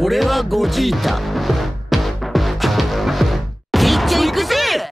俺はゴジータ。